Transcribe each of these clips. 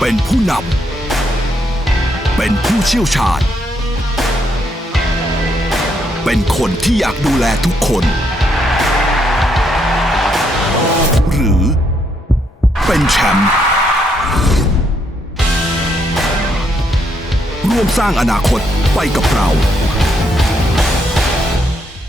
เป็นผู้นำ เป็นผู้เชี่ยวชาญ เป็นคนที่อยากดูแลทุกคน หรือ เป็นแชมป์ร่วมสร้างอนาคตไปกับเรา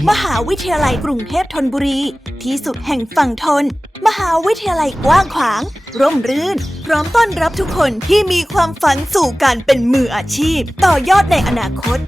มหาวิทยาลัยกรุงเทพธนบุรี ที่สุดแห่งฝั่งทน มหาวิทยาลัยกว้างขวาง ร่มรื่น พร้อมต้อนรับทุกคนที่มีความฝันสู่การเป็นมืออาชีพ ต่อยอดในอนาคต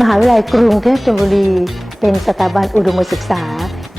มหาวิทยาลัยกรุงเทพธนบุรี เป็นสถาบันอุดมศึกษา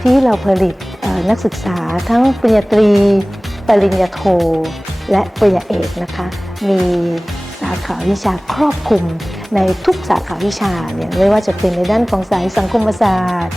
ที่เราผลิตนักศึกษาทั้งปริญญาตรี ปริญญาโท และปริญญาเอกนะคะ มีสาขาวิชาครอบคลุม ในทุกสาขาวิชาเนี่ยไม่ว่าจะเป็นในด้านของสายสังคมศาสตร์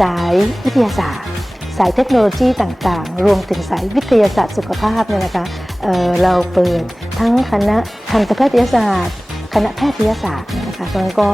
สายวิทยาศาสตร์ สายเทคโนโลยีต่างๆ รวมถึงสายวิทยาศาสตร์สุขภาพเนี่ยนะคะเเราเปิดทั้งคณะทันตแพทยศาสตร์ คณะแพทยศาสตร์นะคะเพราะฉะนั้นก็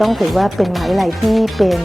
ต้องถือว่าเป็นมหาวิทยาลัยที่เป็น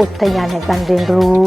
อุทยานแห่งการเรียนรู้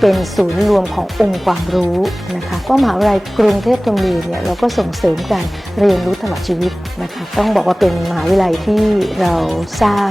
เป็นศูนย์รวมขององค์ความรู้นะคะก็มหาวิทยาลัยกรุงเทพธนบุรีเนี่ยเราก็ส่งเสริมการเรียนรู้ตลอดชีวิตนะคะต้องบอกว่าเป็นมหาวิทยาลัยที่เราสร้าง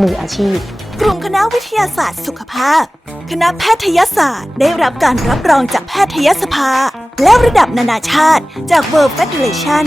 มืออาชีพกลุ่มคณะวิทยาศาสตร์สุขภาพ คณะแพทยศาสตร์ ได้รับการรับรองจากแพทยสภา และระดับนานาชาติ จาก World Federation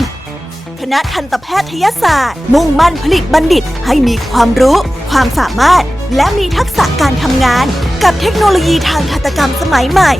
คณะทันตแพทยศาสตร์ มุ่งมั่นผลิตบัณฑิตให้มีความรู้ ความสามารถ และมีทักษะการทำงาน กับเทคโนโลยีทางทันตกรรมสมัยใหม่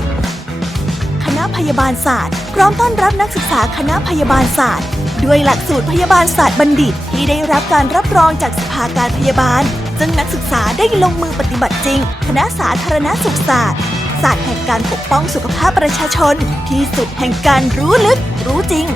คณะพยาบาลศาสตร์ พร้อมต้อนรับนักศึกษาคณะพยาบาลศาสตร์ ด้วยหลักสูตรพยาบาลศาสตร์บัณฑิต ที่ได้รับการรับรองจากสภาการพยาบาล ซึ่งนักศึกษาได้ลงมือปฏิบัติจริง คณะสาธารณสุขศาสตร์ศาสตร์แห่งการปกป้องสุขภาพประชาชน ที่สุดแห่งการรู้ลึก รู้จริง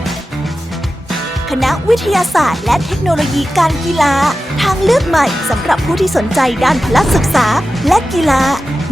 ณะวิทยาศาสตร์ และเทคโนโลยีการกีฬา ทางเลือกใหม่สำหรับผู้ที่สนใจด้านพละศึกษา และกีฬา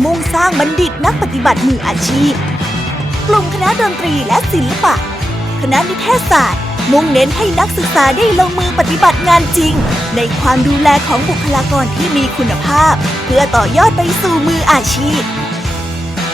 มุ่งสร้างบัณฑิตนักปฏิบัติมืออาชีพ กลุ่มคณะดนตรีและศิลปะ คณะนิเทศศาสตร์ มุ่งเน้นให้นักศึกษาได้ลงมือปฏิบัติงานจริง ในความดูแลของบุคลากรที่มีคุณภาพ เพื่อต่อยอดไปสู่มืออาชีพ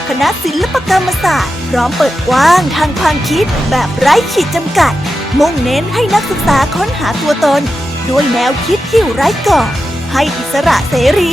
คณะศิลปกรรมศาสตร์ พร้อมเปิดกว้างทางความคิดแบบไร้ขีดจำกัด มุ่งเน้นให้นักศึกษาค้นหาตัวตน ด้วยแนวคิดที่ไร้กรอบให้อิสระเสรี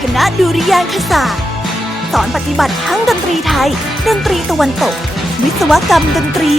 คณะดุริยางคศาสตร์สอนปฏิบัติทั้งดนตรีไทย ดนตรีตะวันตก วิศวกรรมดนตรี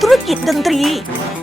ธุรกิจดนตรี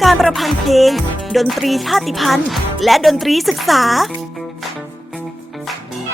การประพันธ์เพลง ดนตรีชาติพันธุ์ และดนตรีศึกษา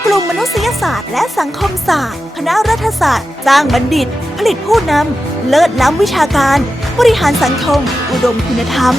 กลุ่มมนุษยศาสตร์และสังคมศาสตร์ คณะรัฐศาสตร์สร้างบัณฑิต ผลิตผู้นำ เลิศล้ำวิชาการ บริหารสังคม อุดมคุณธรรม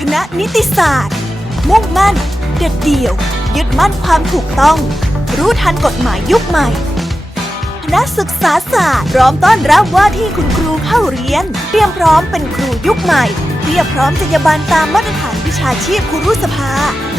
คณะนิติศาสตร์ มุ่งมั่น เด็ดเดี่ยว ยึดมั่นความถูกต้อง รู้ทันกฎหมายยุคใหม่ คณะศึกษาศาสตร์พร้อมต้อนรับว่าที่คุณครูเข้าเรียน เตรียมพร้อมเป็นครูยุคใหม่เพียบพร้อมจรรยาบรรณตามมาตรฐานวิชาชีพครูรสภา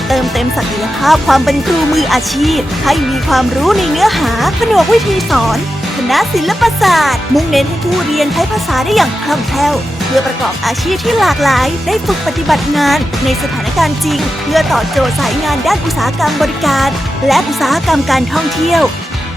เติมเต็มศักยภาพความเป็นครูมืออาชีพ ให้มีความรู้ในเนื้อหาผนวกวิธีสอน คณะศิลปศาสตร์ มุ่งเน้นให้ผู้เรียนใช้ภาษาได้อย่างคล่องแคล่ว เพื่อประกอบอาชีพที่หลากหลาย ได้ฝึกปฏิบัติงานในสถานการณ์จริง เพื่อตอบโจทย์สายงานด้านอุตสาหกรรมบริการ และอุตสาหกรรมการท่องเที่ยว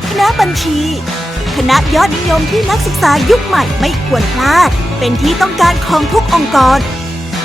คณะบัญชี คณะยอดนิยมที่นักศึกษายุคใหม่ไม่ควรพลาด เป็นที่ต้องการของทุกองค์กร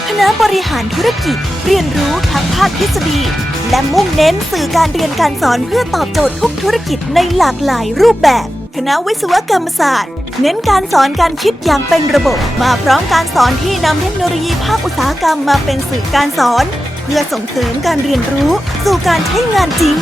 คณะบริหารธุรกิจ เรียนรู้ทั้งภาคทฤษฎีและมุ่งเน้นสื่อการเรียนการสอนเพื่อตอบโจทย์ทุกธุรกิจในหลากหลายรูปแบบ คณะวิศวกรรมศาสตร์ เน้นการสอนการคิดอย่างเป็นระบบ มาพร้อมการสอนที่นำเทคโนโลยีภาคอุตสาหกรรมมาเป็นสื่อการสอน เพื่อส่งเสริมการเรียนรู้ สู่การใช้งานจริง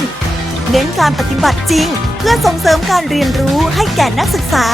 เน้นการปฏิบัติจริง เพื่อส่งเสริมการเรียนรู้ให้แก่นักศึกษา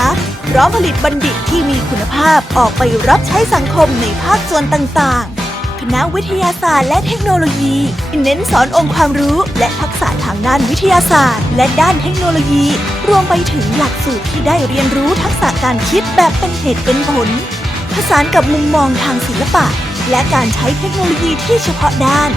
พร้อมผลิตบัณฑิตที่มีคุณภาพออกไปรับใช้สังคมในภาคส่วนต่างๆ คณะวิทยาศาสตร์และเทคโนโลยี เน้นสอนองค์ความรู้ และทักษะทางด้านวิทยาศาสตร์ และด้านเทคโนโลยี รวมไปถึงหลักสูตรที่ได้เรียนรู้ทักษะการคิดแบบเป็นเหตุเป็นผล ผสานกับมุมมองทางศิลปะ และการใช้เทคโนโลยีที่เฉพาะด้าน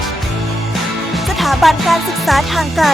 สถาบันการศึกษาทางไกล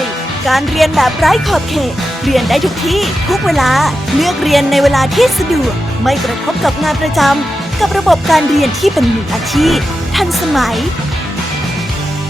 การเรียนแบบไร้ขอบเขต เรียนได้ทุกที่ทุกเวลา เลือกเรียนในเวลาที่สะดวก ไม่กระทบกับงานประจำกับระบบการเรียนที่เป็นมืออาชีพ ทันสมัย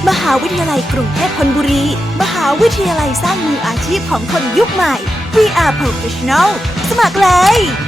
มหาวิทยาลัยกรุงเทพธนบุรี มหาวิทยาลัยสร้างมืออาชีพของคนยุคใหม่ VR Professional สมัครเลย